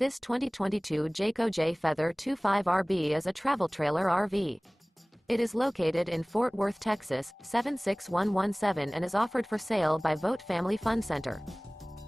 This 2022 Jayco Jay Feather 25RB is a travel trailer RV. It is located in Fort Worth, Texas, 76117 and is offered for sale by Vogt Family Fun Center.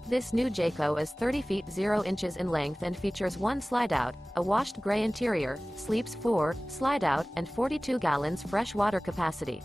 This new Jayco is 30 feet 0 inches in length and features one slide-out, a washed gray interior, sleeps 4, slide-out, and 42 gallons fresh water capacity.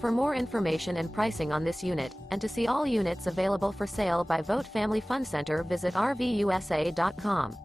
For more information and pricing on this unit, and to see all units available for sale by Vogt Family Fun Center visit RVUSA.com.